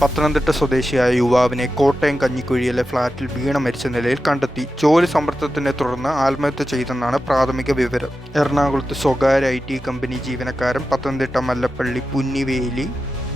പത്തനംതിട്ട സ്വദേശിയായ യുവാവിനെ കോട്ടയം കഞ്ഞിക്കുഴിയിലെ ഫ്ളാറ്റിൽ വീണ മരിച്ച നിലയിൽ കണ്ടെത്തി. ജോലി സമ്മർദ്ദത്തിനെ തുടർന്ന് ആത്മഹത്യ ചെയ്തെന്നാണ് പ്രാഥമിക വിവരം. എറണാകുളത്ത് സ്വകാര്യ ഐ ടി കമ്പനി ജീവനക്കാരൻ പത്തനംതിട്ട മല്ലപ്പള്ളി പുന്നിവേലി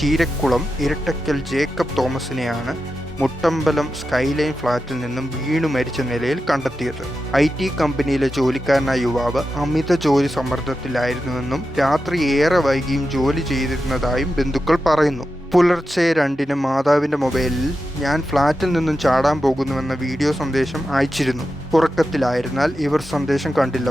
ചീരക്കുളം ഇരട്ടക്കൽ ജേക്കബ് തോമസിനെയാണ് മുട്ടമ്പലം സ്കൈലൈൻ ഫ്ളാറ്റിൽ നിന്നും വീണു മരിച്ച നിലയിൽ കണ്ടെത്തിയത്. ഐ ടി കമ്പനിയിലെ ജോലിക്കാരനായ യുവാവ് അമിത ജോലി സമ്മർദ്ദത്തിലായിരുന്നുവെന്നും രാത്രി ഏറെ വൈകിയും ജോലി ചെയ്തിരുന്നതായും ബന്ധുക്കൾ പറയുന്നു. പുലർച്ചെ രണ്ടിന് മാതാവിന്റെ മൊബൈലിൽ ഞാൻ ഫ്ലാറ്റിൽ നിന്നും ചാടാൻ പോകുന്നുവെന്ന വീഡിയോ സന്ദേശം അയച്ചിരുന്നു. ഉറക്കത്തിലായിരുന്നാൽ ഇവർ സന്ദേശം കണ്ടില്ല.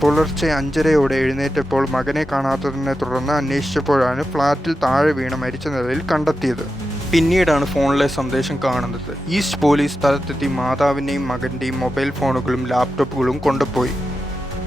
പുലർച്ചെ അഞ്ചരയോടെ എഴുന്നേറ്റപ്പോൾ മകനെ കാണാത്തതിനെ തുടർന്ന് അന്വേഷിച്ചപ്പോഴാണ് ഫ്ലാറ്റിൽ താഴെ വീണ മരിച്ച നിലയിൽ കണ്ടെത്തിയത്. പിന്നീടാണ് ഫോണിലെ സന്ദേശം കാണുന്നത്. ഈസ്റ്റ് പോലീസ് സ്ഥലത്തെത്തി മാതാവിന്റെയും മകന്റെയും മൊബൈൽ ഫോണുകളും ലാപ്ടോപ്പുകളും കൊണ്ടുപോയി.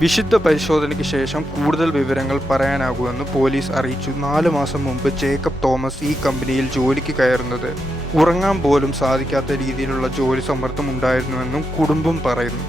വിശുദ്ധ പരിശോധനയ്ക്ക് ശേഷം കൂടുതൽ വിവരങ്ങൾ പറയാനാകുമെന്ന് പോലീസ് അറിയിച്ചു. നാല് മാസം മുമ്പ് ജേക്കബ് തോമസ് ഈ കമ്പനിയിൽ ജോലിക്ക് കയറുന്നത് ഉറങ്ങാൻ പോലും സാധിക്കാത്ത രീതിയിലുള്ള ജോലി സമ്മർദ്ദം ഉണ്ടായിരുന്നുവെന്നും കുടുംബം പറയുന്നു.